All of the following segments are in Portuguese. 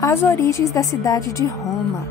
As origens da cidade de Roma.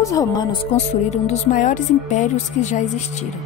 Os romanos construíram um dos maiores impérios que já existiram.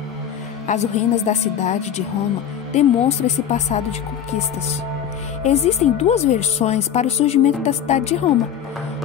As ruínas da cidade de Roma demonstram esse passado de conquistas. Existem duas versões para o surgimento da cidade de Roma.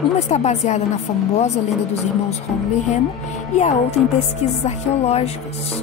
Uma está baseada na famosa lenda dos irmãos Rômulo e Remo e a outra em pesquisas arqueológicas.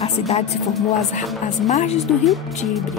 A cidade se formou às, às margens do rio Tibre,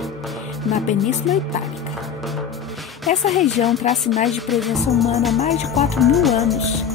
na Península Itálica. Essa região traz sinais de presença humana há mais de 4 mil anos.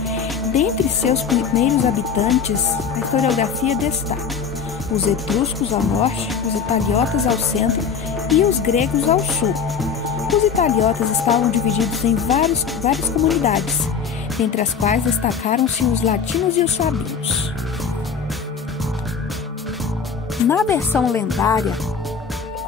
Dentre seus primeiros habitantes, a historiografia destaca os etruscos ao norte, os italiotas ao centro e os gregos ao sul. Os italiotas estavam divididos em vários, várias comunidades, entre as quais destacaram-se os latinos e os suabinos. Na versão lendária,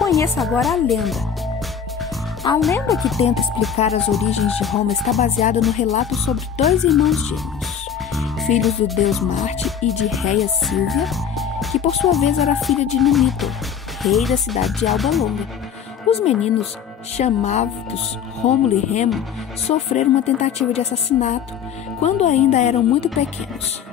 conheça agora a lenda a lenda que tenta explicar as origens de Roma está baseada no relato sobre dois irmãos gêmeos, filhos do deus Marte e de Reia Silvia, que por sua vez era filha de Numítor, rei da cidade de Alba Longa. Os meninos, chamados Rômulo e Remo, sofreram uma tentativa de assassinato quando ainda eram muito pequenos.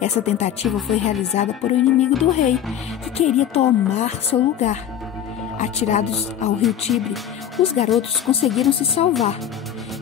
Essa tentativa foi realizada por um inimigo do rei, que queria tomar seu lugar. Atirados ao rio Tibre, os garotos conseguiram se salvar,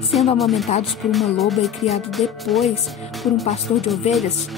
sendo amamentados por uma loba e criados depois por um pastor de ovelhas.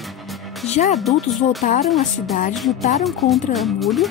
Já adultos voltaram à cidade, lutaram contra Amúlio,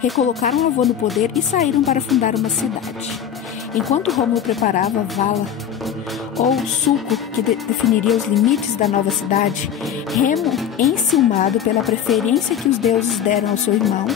recolocaram o avô no poder e saíram para fundar uma cidade. Enquanto Rômulo preparava a vala ou o sulco que de definiria os limites da nova cidade, Remo, enciumado pela preferência que os deuses deram ao seu irmão,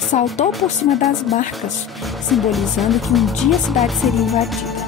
saltou por cima das barcas, simbolizando que um dia a cidade seria invadida.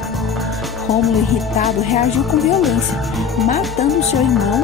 Rômulo, irritado, reagiu com violência, matando seu irmão.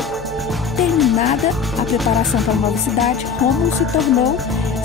Terminada a preparação para a nova cidade, Rômulo se tornou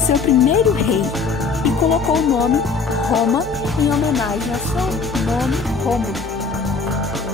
seu primeiro rei e colocou o nome Roma em homenagem ao seu nome Rômulo.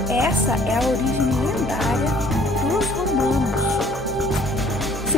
Essa é a origem lendária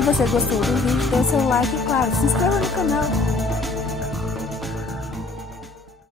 você gostou do vídeo, dê seu like e, claro, se inscreva no canal.